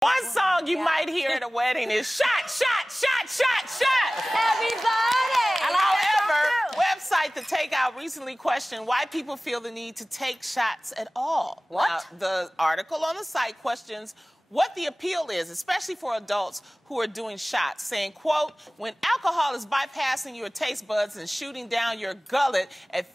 One song you might hear at a wedding is shot, shot, shot, shot, shot. Everybody! And However, website The Takeout recently questioned why people feel the need to take shots at all. What? Now, the article on the site questions what the appeal is, especially for adults who are doing shots, saying, quote, when alcohol is bypassing your taste buds and shooting down your gullet at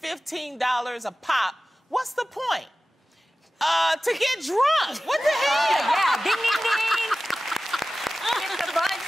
$15 a pop, what's the point? Uh, to get drunk. What the hell? Yeah, ding, ding, ding.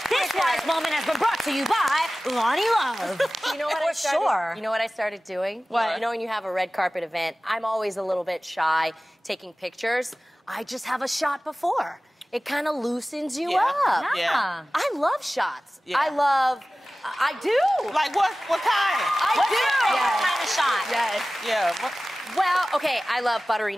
This wise moment has been brought to you by Loni Love. You know what For I started, sure. You know what I started doing? What? You know when you have a red carpet event, I'm always a little bit shy taking pictures. I just have a shot before. It kind of loosens you Yeah. up. Yeah. I love shots. Yeah. I love. I do. Like what? What kind? I What's do. favorite Yes. kind of shot? Yes. Yeah. what- Well, okay. I love buttery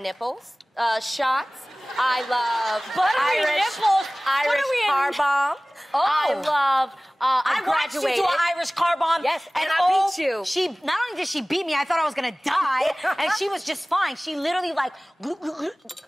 nipples. Uh, shots. I love Buttery Irish, nipples? Irish What are we in- car bomb. Oh. I love. Uh, I watched you do an Irish car bomb. Yes, and I oh, beat you. She not only did she beat me, I thought I was gonna die, and she was just fine. She literally like,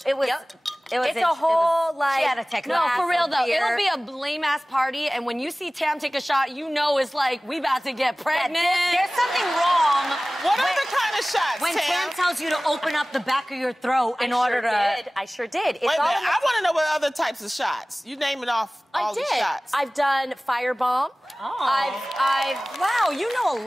it was, Yep. It was. It's it a was- whole like. She had a technique. No, for real though. beer. It'll be a lame ass party, and when you see Tam take a shot, you know it's like we about to get pregnant. there- there's something wrong. What when, other kind of shots, When Tam? Tam tells you to open up the back of your throat in I order sure to. Did. I sure did. It's Wait a all minute. I want to know what other types of shots. You name it off I all did. the shots. I've done firebomb. Oh. I've, I've, wow, you know a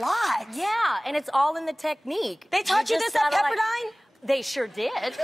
lot. yeah, and it's all in the technique. They taught you just this at gotta, like- Pepperdine? they sure did.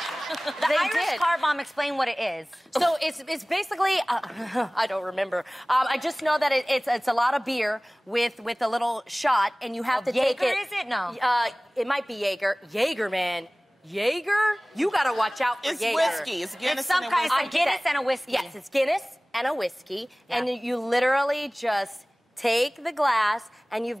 The they Irish did. car bomb. Explain what it is. So it's it's basically uh, I don't remember. Um, I just know that it, it's it's a lot of beer with with a little shot, and you have Of to take Jaeger, it. is it? No. Uh, it might be Jaeger. Jaeger, man. Jaeger. You gotta watch out for it's Jaeger. whiskey. It's Guinness It's some and kind whiskey. of- a Guinness and a whiskey. Yes, it's Guinness and a whiskey, and you literally just take the glass and you've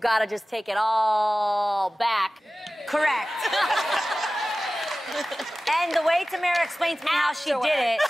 got to just take it all back. Correct. and the way Tamera explained to me how she did it.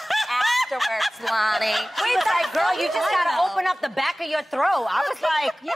Afterwards, Loni. She was like, girl, you just gotta open up the back of your throat. I was like, Yeah.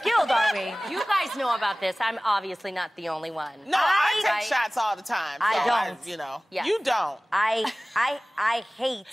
skilled are we? You guys know about this. I'm obviously not the only one. No, I, I- take shots all the time. I don't. you know. Yes. You don't. I I I hate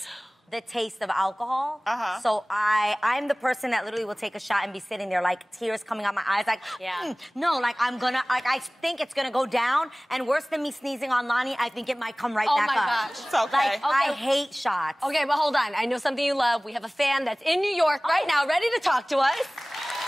the taste of alcohol. Uh-huh. So I I'm the person that literally will take a shot and be sitting there like tears coming out my eyes, like Yeah. "Mm, no, like I'm gonna like I think it's gonna go down. And worse than me sneezing on Loni, I think it might come right Oh back up. Oh my gosh. It's okay. Like I hate shots. Okay, but hold on. I know something you love. We have a fan that's in New York right now, ready to talk to us.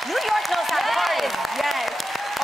New York knows how to party. Yes.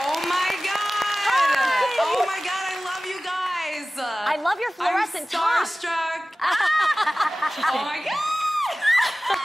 Oh my god! Oh my god, I love your fluorescent I'm top. starstruck. oh my god!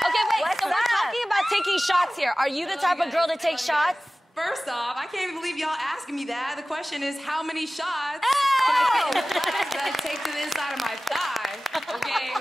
Okay, wait. What's so we're up? talking about taking shots here. Are you the oh type of girl to take shots? First off, I can't even believe y'all asking me that. The question is, how many shots Oh! can I fit in the that I take to the inside of my thigh? Okay,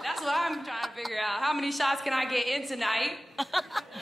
that's what I'm trying to figure out. How many shots can I get in tonight?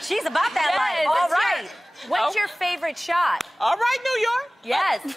She's about that Yes, life. All that's. What's Oh. your favorite shot? All right, New York. Yes.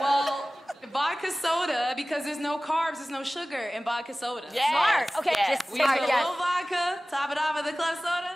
Well, vodka soda because there's no carbs, there's no sugar in vodka soda. Yes. Smart. Okay, yes. just We smart. put a Yes. little vodka, top it off with a club soda,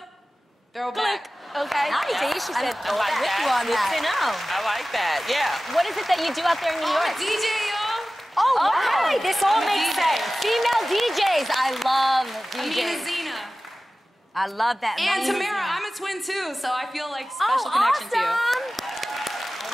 throw back. Okay. See, she said, I like oh, with that. you on Good that. to know. I like that. Yeah. What is it that you do out there in New I'm York? a DJ, y'all. Oh, oh Okay, this all I'm makes sense. Female DJs. I love Amina DJs. Zena. I love that. And Amazing. Tamera, I'm a twin too, so I feel like Oh, special connection to you.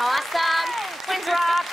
Awesome. Awesome. Twins rock.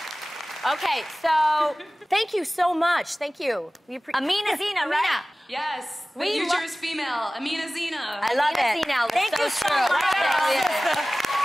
Okay, so thank you so much. Thank you. We appreciate Amina Zena, right? Yes, the We future lo- female. Amina Zena. I love Amina it. Zena, Thank so you so true. much.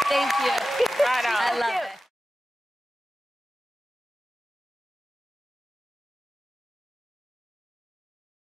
Thank you. Right on. I love it.